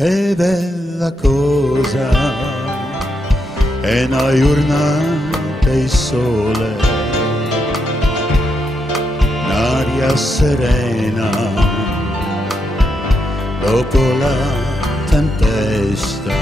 che bella cosa. È una giornata di sole, un'aria serena. Dopo la tempesta,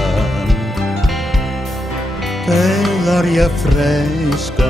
che l'aria fresca.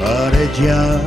Pareggia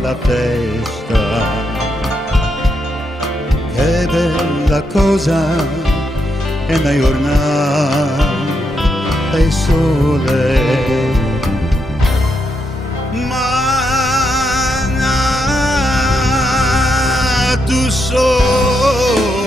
la festa bella cosa è una giornata e tu sole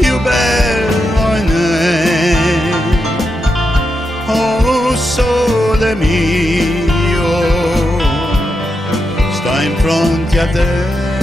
più bello sole mio sta in fronte a te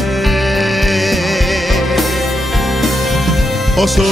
Oh sole,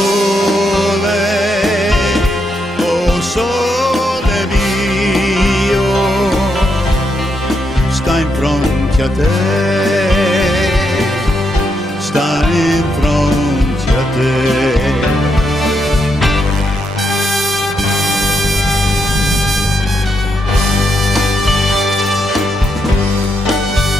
oh sole mio, sta in fronte a te,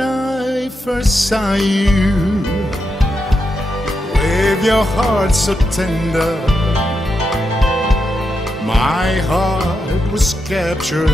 when I first saw you with your heart so tender. My heart was captured,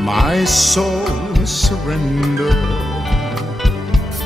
my soul surrendered.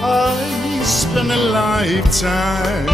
I spent a lifetime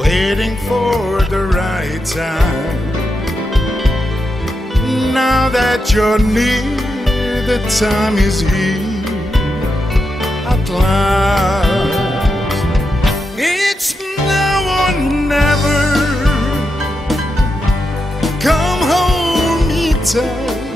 waiting for the right time. Now that you're near the time is here at last. It's now or never. Come hold me tight.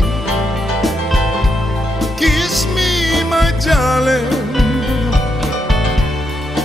Kiss me, my darling.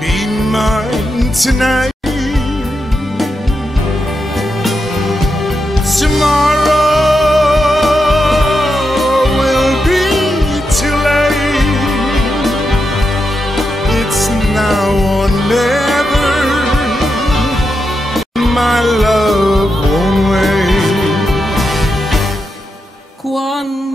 Be mine tonight.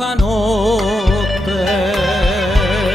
Notte,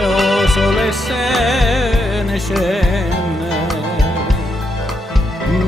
o sole se ne scende,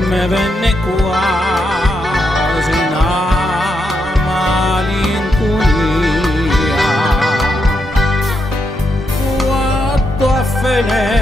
me venne quasi una malinconia. Guardo a finestra,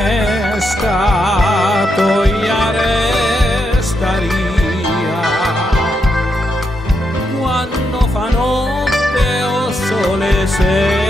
você.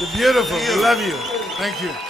You're beautiful. We love you. Thank you.